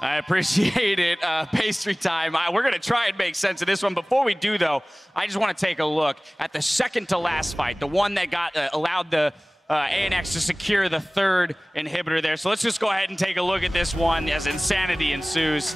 I appreciate it. Uh, pastry time. I, we're going to try and make sense of this one. Before we do, though, I just want to take a look at the second to last fight, the one that got uh, allowed the uh, ANX to secure the third inhibitor there. So let's just go ahead and take a look at this one as insanity ensues.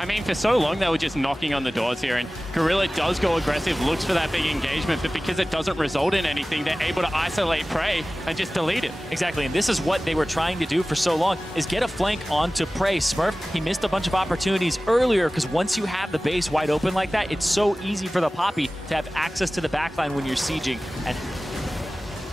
I mean, for so long, they were just knocking on the doors here, and Gorilla does go aggressive, looks for that big engagement, but because it doesn't result in anything, they're able to isolate PraY and just delete it. Exactly, and this is what they were trying to do for so long, is get a flank onto PraY. Smurf, he missed a bunch of opportunities earlier, because once you have the base wide open like that, it's so easy for the Poppy to have access to the backline when you're sieging, and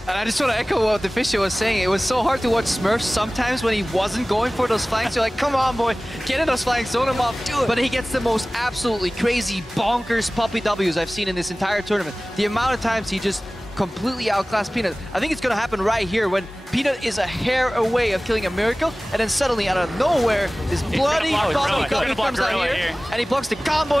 and I just want to echo what the Fisher was saying. It was so hard to watch Smurf sometimes when he wasn't going for those flanks. You're like, come on, boy, get in those flanks, zone him off. Do it. But he gets the most absolutely crazy, bonkers Poppy Ws I've seen in this entire tournament. The amount of times he just completely outclassed Peanut. I think it's going to happen right here when Peanut is a hair away of killing a Miracle, and then suddenly, out of nowhere, this bloody combo comes out here, here, and he blocks the combo,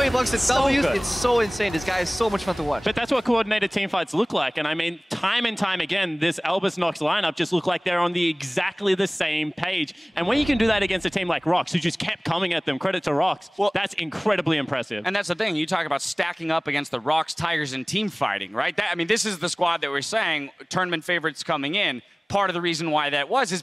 he blocks the so W's. Good. It's so insane. This guy is so much fun to watch. But that's what coordinated team fights look like, and I mean, time and time again, this Albus Nox lineup just look like they're on the exactly the same page. And when you can do that against a team like Rox, who just kept coming at them, credit to Rox, well, that's incredibly impressive. And that's the thing, you talk about stacking up against the Rox, Tigers, and team fighting, right? That, I mean, this is the squad that we're saying, tournament favorites coming in part of the reason why that was is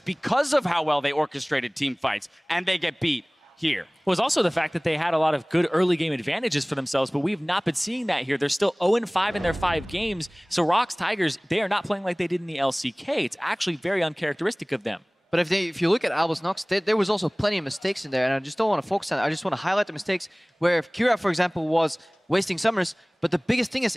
because of how well they orchestrated team fights, and they get beat here. Was also the fact that they had a lot of good early game advantages for themselves, but we've not been seeing that here. They're still 0-5 in their five games. So Rox Tigers, they are not playing like they did in the LCK. It's actually very uncharacteristic of them. But if they, if you look at Albus Nox, they, there was also plenty of mistakes in there, and I just don't want to focus on it. I just want to highlight the mistakes where if Kira, for example, was wasting summers. But the biggest thing is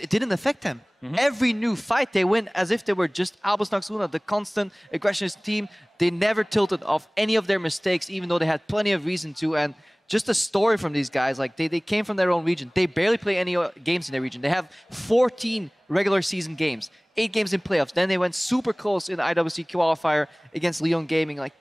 it didn't affect them. Mm -hmm. Every new fight they win as if they were just Albus Nox Luna, the constant aggressionist team. They never tilted off any of their mistakes, even though they had plenty of reason to. And just the story from these guys, like they, they came from their own region. They barely play any games in their region. They have 14 regular season games, eight games in playoffs. Then they went super close in the IWC qualifier against Lyon Gaming, like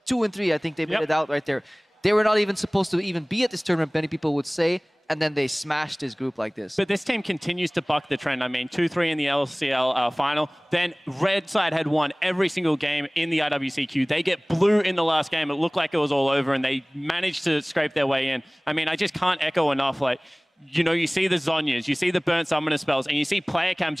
two and three. I think they made yep. it out right there. They were not even supposed to even be at this tournament, many people would say and then they smashed his group like this. But this team continues to buck the trend. I mean, 2-3 in the LCL uh, final. Then Red Side had won every single game in the IWCQ. They get blue in the last game. It looked like it was all over, and they managed to scrape their way in. I mean, I just can't echo enough, like, you know, you see the Zhonyas, you see the burnt summoner spells, and you see player cams,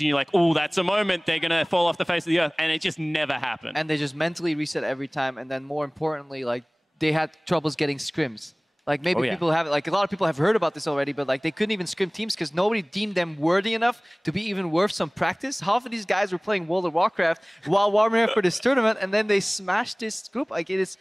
and you're like, oh, that's a moment they're going to fall off the face of the earth, and it just never happened. And they just mentally reset every time, and then more importantly, like, they had troubles getting scrims. Like maybe oh, yeah. people have like a lot of people have heard about this already, but like they couldn't even scrim teams because nobody deemed them worthy enough to be even worth some practice. Half of these guys were playing World of Warcraft while warming up for this tournament, and then they smashed this group. Like it is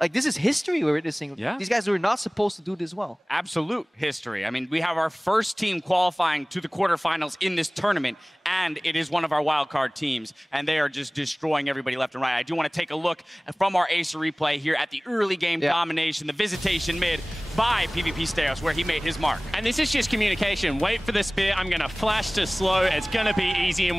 like this is history we're witnessing. Yeah. These guys were not supposed to do this well. Absolute history. I mean, we have our first team qualifying to the quarterfinals in this tournament, and it is one of our wildcard teams, and they are just destroying everybody left and right. I do want to take a look from our Acer replay here at the early game yeah. domination, the visitation mid by PvP Stejos, where he made his mark. And this is just communication. Wait for the spear. I'm going to flash to slow. It's going to be easy, and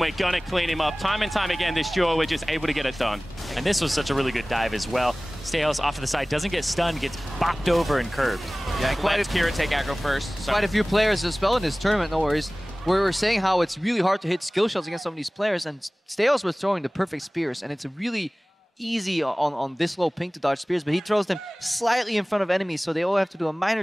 we're going to clean him up. Time and time again, this duo, we're just able to get it done. And this was such a really good dive as well. Stejos off to the side, doesn't get stunned, gets bopped over and curved. Yeah, quite a, Kira take aggro first. Sorry. Quite a few players as well in this tournament, no worries. We were saying how it's really hard to hit skill shots against some of these players, and Stejos was throwing the perfect spears, and it's really easy on, on this low ping to dodge spears, but he throws them slightly in front of enemies, so they all have to do a minor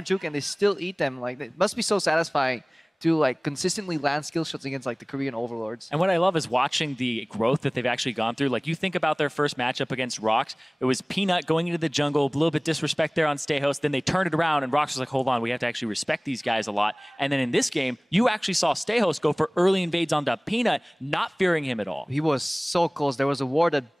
juke, and they still eat them. Like, it must be so satisfying to like consistently land skill shots against like the Korean overlords. And what I love is watching the growth that they've actually gone through. Like you think about their first matchup against Rox, it was Peanut going into the jungle, a little bit disrespect there on Stejos. Then they turned it around and Rox was like, hold on, we have to actually respect these guys a lot. And then in this game, you actually saw Stejos go for early invades onto Peanut, not fearing him at all. He was so close. There was a ward that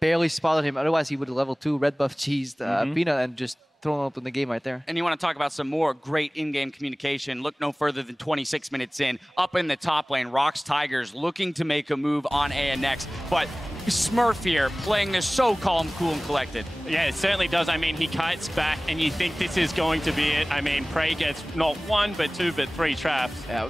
barely spotted him. Otherwise, he would have level two red buff cheesed uh, mm -hmm. Peanut and just thrown up in the game right there. And you want to talk about some more great in-game communication. Look no further than 26 minutes in. Up in the top lane, Rox Tigers looking to make a move on ANX. But Smurf here playing this so calm, cool, and collected. Yeah, it certainly does. I mean, he kites back, and you think this is going to be it. I mean, PraY gets not one, but two, but three traps. Yeah,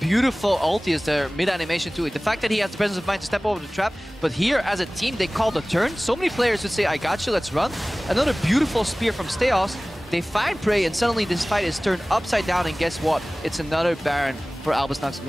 beautiful ulti is their mid-animation to it. The fact that he has the presence of mind to step over the trap, but here, as a team, they call the turn. So many players would say, I got you, let's run. Another beautiful spear from Stejos, they find PraY, and suddenly this fight is turned upside down, and guess what? It's another Baron for Albus Nox.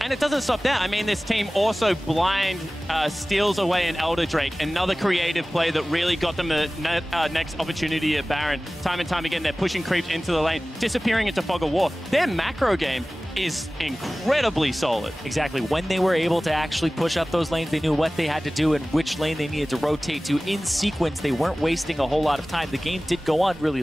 And it doesn't stop there. I mean, this team also blind uh, steals away an Elder Drake, another creative play that really got them the ne uh, next opportunity at Baron. Time and time again, they're pushing creeps into the lane, disappearing into Fog of War. Their macro game is incredibly solid. Exactly. When they were able to actually push up those lanes, they knew what they had to do and which lane they needed to rotate to in sequence. They weren't wasting a whole lot of time. The game did go on really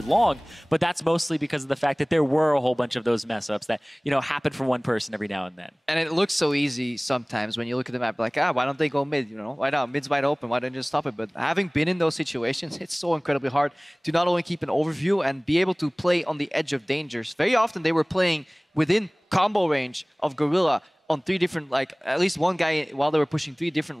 long, but that's mostly because of the fact that there were a whole bunch of those mess ups that, you know, happen for one person every now and then. And it looks so easy sometimes when you look at the map, like, ah, why don't they go mid? You know, why not? Mid's wide open. Why don't you just stop it? But having been in those situations, it's so incredibly hard to not only keep an overview and be able to play on the edge of dangers. Very often they were playing within combo range of Gorilla on three different, like at least one guy while they were pushing three different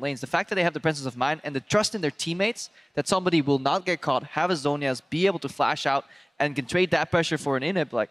lanes. The fact that they have the presence of mind and the trust in their teammates that somebody will not get caught, have a Zhonya's, be able to flash out and can trade that pressure for an inhib, like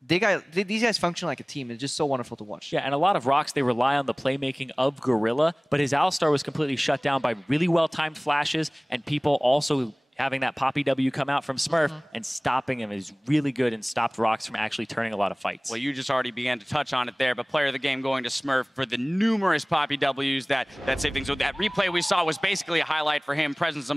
they guys, they, these guys function like a team. It's just so wonderful to watch. Yeah, and a lot of Rox, they rely on the playmaking of Gorilla, but his Alistar was completely shut down by really well-timed flashes and people also having that Poppy W come out from Smurf Mm-hmm. and stopping him is really good and stopped Rox from actually turning a lot of fights. Well, you just already began to touch on it there, but player of the game going to Smurf for the numerous Poppy W's that, that save things. So that replay we saw was basically a highlight for him, presence of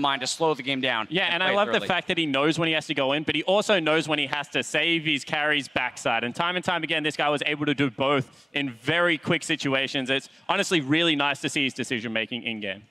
mind to slow the game down. Yeah, and I Quite love the fact that he knows when he has to go in, but he also knows when he has to save his carries backside. And time and time again, this guy was able to do both in very quick situations. It's honestly really nice to see his decision making in game.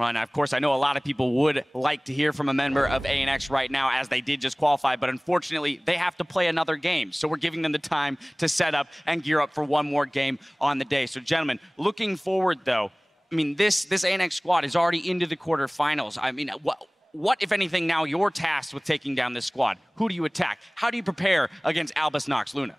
Now, of course, I know a lot of people would like to hear from a member of ANX right now as they did just qualify, but unfortunately, they have to play another game. So we're giving them the time to set up and gear up for one more game on the day. So, gentlemen, looking forward, though, I mean, this, this ANX squad is already into the quarterfinals. I mean, what, what, if anything, now you're tasked with taking down this squad? Who do you attack? How do you prepare against Albus Nox Luna?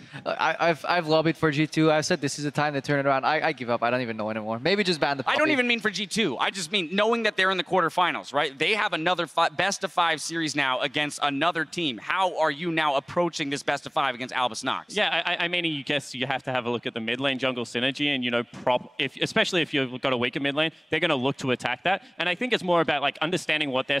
I, I've I've lobbied for G2. I've said this is the time to turn it around. I, I give up. I don't even know anymore. Maybe just ban the. I don't even mean for G2. I just mean knowing that they're in the quarterfinals, right? They have another fi- best of five series now against another team. How are you now approaching this best of five against Albus Nox? Yeah, I, I mean, you guess you have to have a look at the mid lane jungle synergy, and you know, prop if especially if you've got a weaker mid lane, they're going to look to attack that. And I think it's more about like understanding what their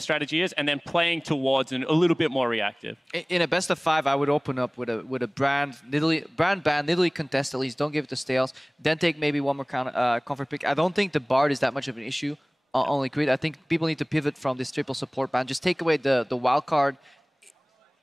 strategy is, and then playing towards and a little bit more reactive. In- in a best of five, I would open up with a with a brand Nidalee brand ban Nidalee contest at least. Don't give it to Stejos. Then take maybe one more count, uh, comfort pick. I don't think the Bard is that much of an issue on only Creed. I think people need to pivot from this triple support ban. Just take away the the wild card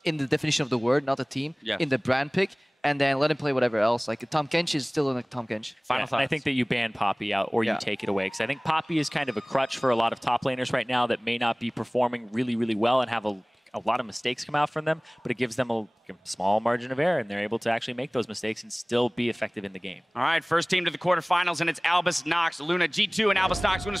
in the definition of the word, not the team. Yes. In the brand pick. And then let him play whatever else. Like Tahm Kench is still in a Tahm Kench. Final Yeah, and thoughts. I think that you ban Poppy out or you Yeah. take it away because I think Poppy is kind of a crutch for a lot of top laners right now that may not be performing really, really well and have a, a lot of mistakes come out from them, but it gives them a small margin of error and they're able to actually make those mistakes and still be effective in the game. All right, first team to the quarterfinals, and it's Albus Nox. Luna G2 and Albus Nox going to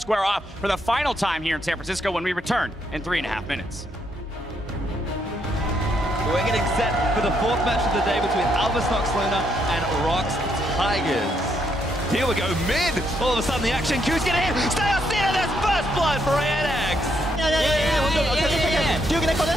square off for the final time here in San Francisco when we return in three and a half minutes. We're getting set for the fourth match of the day between Albus Nox Luna and Rox Tigers. Here we go, mid. All of a sudden, the action cue's gonna hit! Stay on Cena, that's first blood for ANX. 기 억이 냈거든?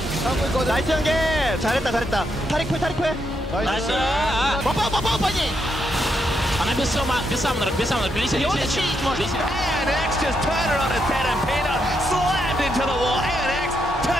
나이스 연계 잘했다 잘했다 타릭풀 타릭풀 나이스 뽀뽀 뽀뽀 뽀니 Она без сама, без самого, без самого, пересечь, пересечь, пересечь. ANX just turned it on its head and Peanut slammed into the wall. ANX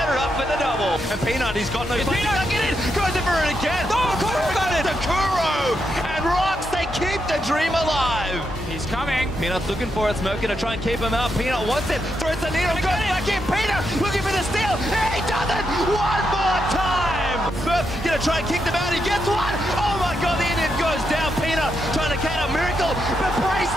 turned it up for the double. And Peanut, he's got no flash. Peanut, get in. Goes in for it again. Oh, Kuro got it. The Kuro. And Rox, they keep the dream alive. He's coming. Peanut's looking for it. Smoke gonna try and keep him out. Peanut wants it. Throws the needle. Goes back in. Peanut looking for the steal. He does it. One more time. Smurf gonna try and kick them out. He gets one. Oh my god, the Indian goes down. Peanut trying to count a miracle. But Priest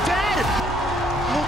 dead.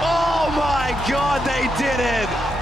Oh my god, they did it.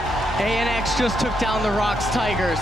ANX just took down the Rox Tigers.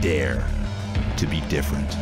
Dare to be different.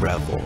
Revel